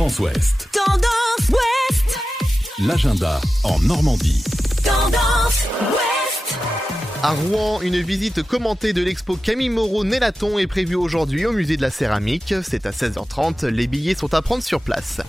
Tendance Ouest. Tendance Ouest. L'agenda en Normandie. Tendance Ouest. À Rouen, une visite commentée de l'expo Camille Moreau Nélaton est prévue aujourd'hui au musée de la céramique. C'est à 16h30. Les billets sont à prendre sur place.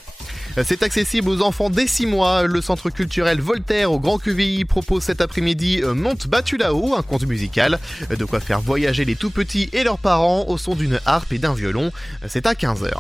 C'est accessible aux enfants dès 6 mois. Le centre culturel Voltaire au Grand QVI propose cet après-midi euh, Monte battu là-haut, un conte musical. De quoi faire voyager les tout petits et leurs parents au son d'une harpe et d'un violon. C'est à 15h.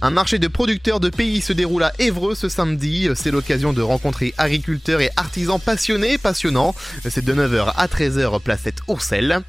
Un marché de producteurs de pays se déroule à Évreux ce samedi. C'est l'occasion de rencontrer agriculteurs et artisans passionnés, passionnants. C'est de 9h à 13h placette Oursel.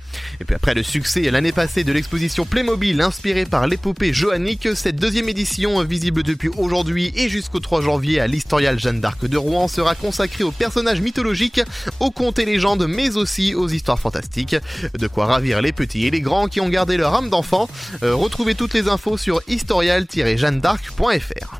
Et puis après le succès l'année passée de l'exposition Playmobil inspirée par l'épopée joannique, cette deuxième édition visible depuis aujourd'hui jusqu'au 3 janvier à l'historial Jeanne d'Arc de Rouen sera consacrée aux personnages mythologiques, aux contes et légendes mais aussi aux histoires fantastiques. De quoi ravir les petits et les grands qui ont gardé leur âme d'enfant. Euh, retrouvez toutes les infos sur historial jeanne-d'arc.fr.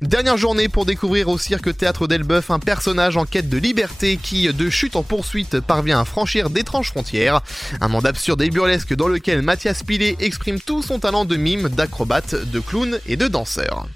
Dernière journée pour découvrir au cirque Théâtre d'Elbeuf un personnage en quête de liberté qui, de chute en poursuite, parvient à franchir d'étranges frontières. Un monde absurde et burlesque dans lequel Mathias Pilet exprime tout son talent de mime, d'acrobate, de clown et de danseur.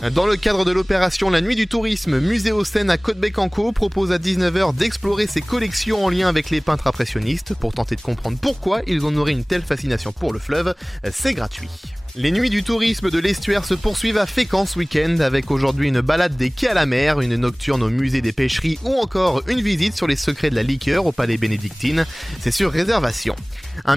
Dans le cadre de l'opération La Nuit du Tourisme, Musée aux Seine à Côte-Bécancourt propose à 19h d'explorer ses collections en lien avec les peintres impressionnistes pour tenter de comprendre pourquoi ils en auraient une telle fascination pour le fleuve. C'est gratuit. Les nuits du tourisme de l'estuaire se poursuivent à Fécamp ce week-end avec aujourd'hui une balade des quais à la mer, une nocturne au musée des pêcheries ou encore une visite sur les secrets de la liqueur au palais bénédictine. C'est sur réservation. Un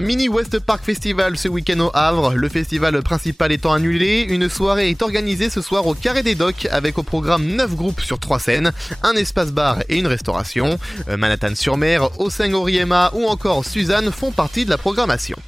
mini West Park Festival ce week-end au Havre, le festival principal étant annulé, une soirée est organisée ce soir au Carré des Docks avec au programme 9 groupes sur 3 scènes, un espace bar et une restauration. Euh, Manhattan-sur-Mer, Oseng-Oriema ou encore Suzanne font partie de la programmation.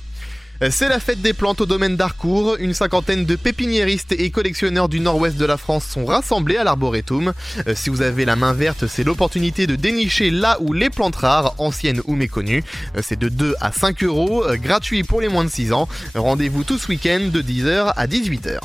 C'est la fête des plantes au domaine d'Arcourt. Une cinquantaine de pépiniéristes et collectionneurs du nord-ouest de la France sont rassemblés à l'arboretum. Euh, si vous avez la main verte, c'est l'opportunité de dénicher là où les plantes rares, anciennes ou méconnues. Euh, c'est de 2 à 5 euros, euh, gratuit pour les moins de 6 ans. Rendez-vous tout ce week-end de 10h à 18h.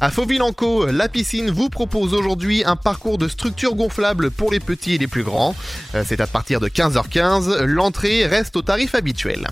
À Fauville-en-Caux, la piscine vous propose aujourd'hui un parcours de structure gonflable pour les petits et les plus grands. C'est à partir de 15h15. L'entrée reste au tarif habituel.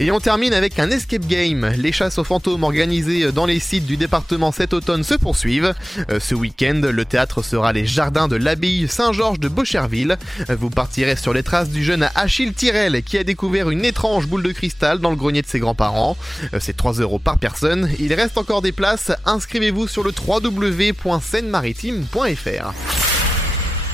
Et on termine avec un escape game. Les chasses aux fantômes organisées dans les sites du département cet automne se poursuivent. Euh, ce week-end, le théâtre sera les jardins de l'abbaye Saint-Georges de Beaucherville. Vous partirez sur les traces du jeune Achille Tirel qui a découvert une étrange boule de cristal dans le grenier de ses grands-parents. Euh, c'est 3 euros par personne. Il reste encore des places. Inscrivez-vous sur le.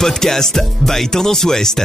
Podcast by Tendance Ouest.